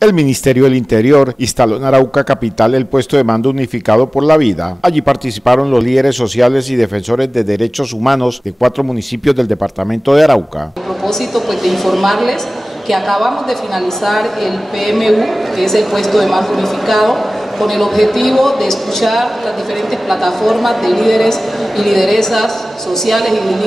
El Ministerio del Interior instaló en Arauca Capital el puesto de mando unificado por la vida. Allí participaron los líderes sociales y defensores de derechos humanos de cuatro municipios del departamento de Arauca. A propósito pues, de informarles que acabamos de finalizar el PMU, que es el puesto de mando unificado, con el objetivo de escuchar las diferentes plataformas de líderes y lideresas sociales y,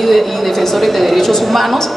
y defensores de derechos humanos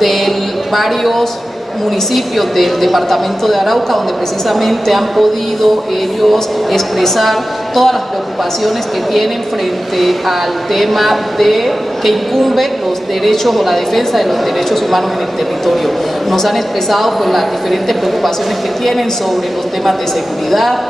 de varios municipios del departamento de Arauca, donde precisamente han podido ellos expresar todas las preocupaciones que tienen frente al tema de que incumbe los derechos o la defensa de los derechos humanos en el territorio. Nos han expresado pues, las diferentes preocupaciones que tienen sobre los temas de seguridad,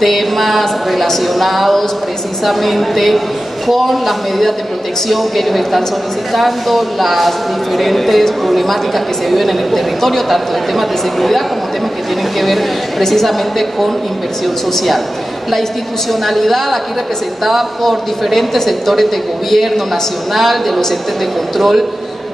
temas relacionados precisamente con las medidas de protección que ellos están solicitando, las diferentes problemáticas que se viven en el territorio, tanto en temas de seguridad como temas que tienen que ver precisamente con inversión social. La institucionalidad aquí representada por diferentes sectores de gobierno nacional, de los entes de control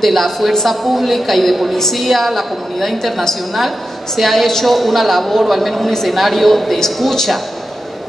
de la fuerza pública y de policía, la comunidad internacional, se ha hecho una labor o al menos un escenario de escucha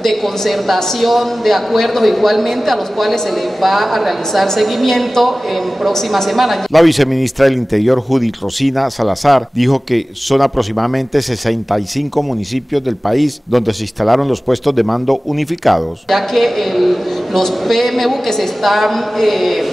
de concertación de acuerdos igualmente a los cuales se les va a realizar seguimiento en próximas semanas. La viceministra del Interior, Judith Rosina Salazar, dijo que son aproximadamente 65 municipios del país donde se instalaron los puestos de mando unificados. Ya que los PMU que se están eh,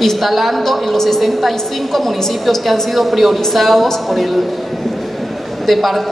instalando en los 65 municipios que han sido priorizados por el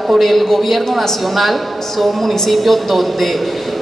por el gobierno nacional, son municipios donde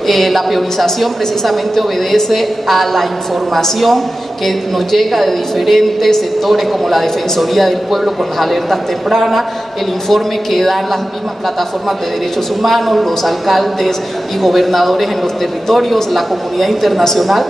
eh, la priorización precisamente obedece a la información que nos llega de diferentes sectores como la Defensoría del Pueblo con las alertas tempranas, el informe que dan las mismas plataformas de derechos humanos, los alcaldes y gobernadores en los territorios, la comunidad internacional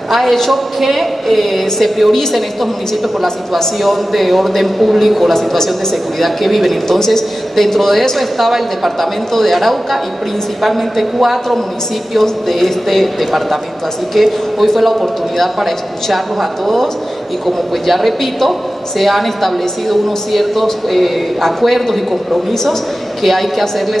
ha hecho que eh, se prioricen estos municipios por la situación de orden público, la situación de seguridad que viven. Entonces, dentro de eso estaba el departamento de Arauca y principalmente cuatro municipios de este departamento. Así que hoy fue la oportunidad para escucharlos a todos y como pues ya repito, se han establecido unos ciertos eh, acuerdos y compromisos que hay que hacerle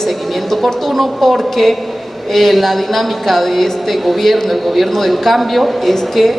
seguimiento oportuno porque eh, la dinámica de este gobierno, el gobierno del cambio, es que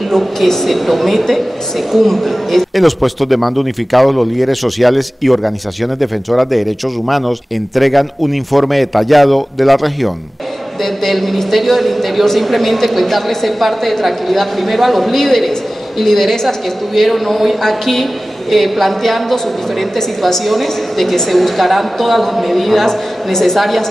lo que se promete se cumple. En los puestos de mando unificados, los líderes sociales y organizaciones defensoras de derechos humanos entregan un informe detallado de la región. Desde el Ministerio del Interior simplemente pues darle ese parte de tranquilidad primero a los líderes y lideresas que estuvieron hoy aquí eh, planteando sus diferentes situaciones, de que se buscarán todas las medidas necesarias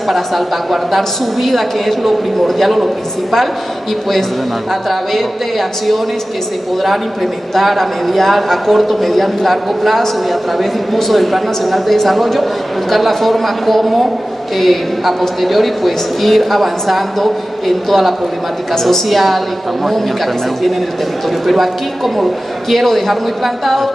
para salvaguardar su vida, que es lo primordial o lo principal, y pues a través de acciones que se podrán implementar a mediar, a corto, mediano y largo plazo, y a través incluso del Plan Nacional de Desarrollo, buscar la forma como eh, a posteriori pues ir avanzando en toda la problemática social, económica que se tiene en el territorio. Pero aquí como quiero dejar muy plantado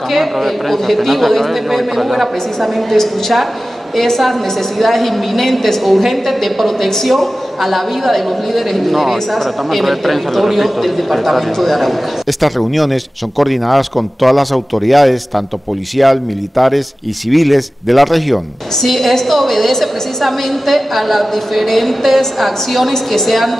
que el objetivo de este PMU era precisamente escuchar esas necesidades inminentes o urgentes de protección a la vida de los líderes y lideresas en el territorio del departamento de Arauca. Estas reuniones son coordinadas con todas las autoridades, tanto policial, militares y civiles de la región. Sí, esto obedece precisamente a las diferentes acciones que se han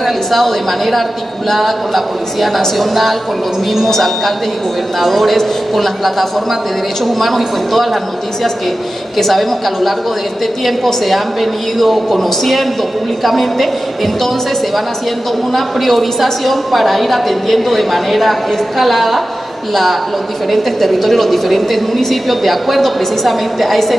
realizado de manera articulada con la Policía Nacional, con los mismos alcaldes y gobernadores, con las plataformas de derechos humanos y con todas las noticias que, que sabemos que a lo largo de este tiempo se han venido conociendo públicamente, entonces se van haciendo una priorización para ir atendiendo de manera escalada los diferentes territorios, los diferentes municipios, de acuerdo precisamente a ese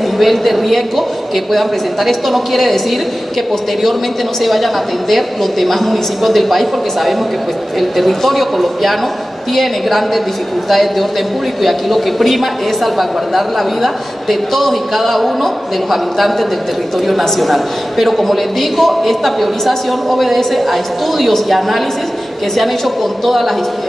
nivel de riesgo que puedan presentar. Esto no quiere decir que posteriormente no se vayan a atender los demás municipios del país, porque sabemos que pues, el territorio colombiano tiene grandes dificultades de orden público y aquí lo que prima es salvaguardar la vida de todos y cada uno de los habitantes del territorio nacional. Pero como les digo, esta priorización obedece a estudios y análisis que se han hecho con todas las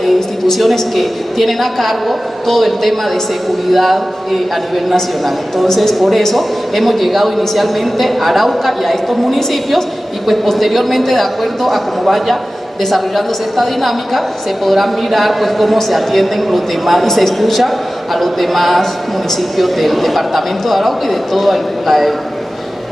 eh, instituciones que tienen a cargo todo el tema de seguridad eh, a nivel nacional. Entonces, por eso hemos llegado inicialmente a Arauca y a estos municipios y pues posteriormente, de acuerdo a cómo vaya desarrollándose esta dinámica, se podrán mirar pues cómo se atienden los demás y se escucha a los demás municipios del departamento de Arauca y de toda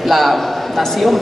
la, nación.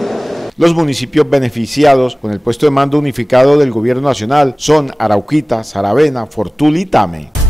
Los municipios beneficiados con el puesto de mando unificado del gobierno nacional son Arauquita, Saravena, Fortul y Tame.